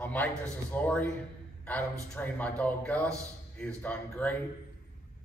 I'm Mike, this is Lori. Adam's trained my dog Gus. He's done great.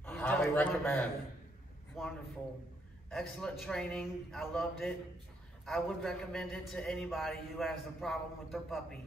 You've Highly recommend. Wonderful. Wonderful. Excellent training. I loved it. I would recommend it to anybody who has a problem with their puppy.